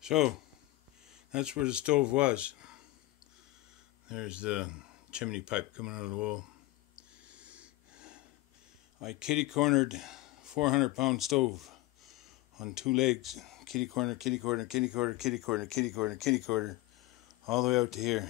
So, that's where the stove was. There's the chimney pipe coming out of the wall. I kitty cornered 400 pound stove on two legs. Kitty corner, kitty corner, kitty corner, kitty corner, kitty corner, kitty corner, all the way out to here.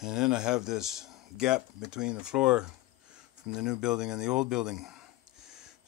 And then I have this gap between the floor from the new building and the old building.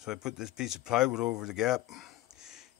So I put this piece of plywood over the gap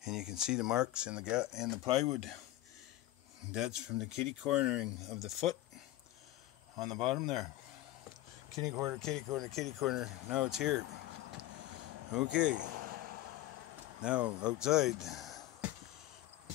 and you can see the marks in the in the plywood. That's from the kitty cornering of the foot on the bottom there. Kitty corner, kitty corner, kitty corner. Now it's here. Okay. Now outside,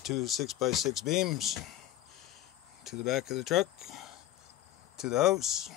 two six by six beams to the back of the truck, to the house,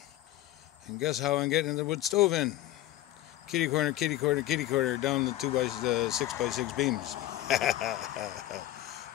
and guess how I'm getting the wood stove in? Kitty corner, kitty corner, kitty corner, down the two by the six by six beams.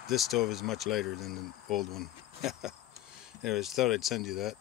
this stove is much lighter than the old one. Anyways, thought I'd send you that.